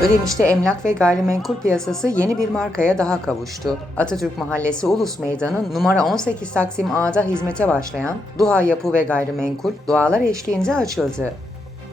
Ödemiş'te emlak ve gayrimenkul piyasası yeni bir markaya daha kavuştu. Atatürk Mahallesi Ulus Meydanı numara 18 Taksim A'da hizmete başlayan Duha Yapı ve Gayrimenkul dualar eşliğinde açıldı.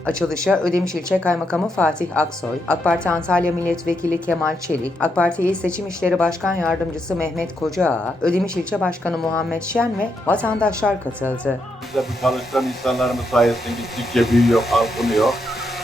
Açılışa Ödemiş İlçe Kaymakamı Fatih Aksoy, AK Parti Antalya Milletvekili Kemal Çelik, AK Parti İl Seçim İşleri Başkan Yardımcısı Mehmet Kocaağ, Ödemiş İlçe Başkanı Muhammed Şen ve vatandaşlar katıldı. Biz de bu çalışkan insanlarımız sayesinde gittikçe büyüyor, kalkınıyor.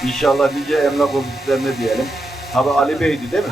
İnşallah nice emlak ofislerine diyelim. Tabi Ali Bey'di değil mi?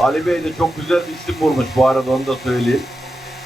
Ali Bey de çok güzel bir isim bulmuş bu arada onu da söyleyeyim.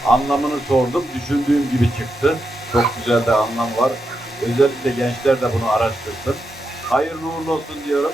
Anlamını sordum, düşündüğüm gibi çıktı. Çok güzel de anlam var. Özellikle gençler de bunu araştırsın. Hayırlı uğurlu olsun diyorum.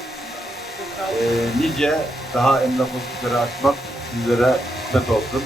Ee, nice daha emlak ofisleri açmak sizlere kısmet olsun.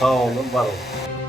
Sağ olun, var olun.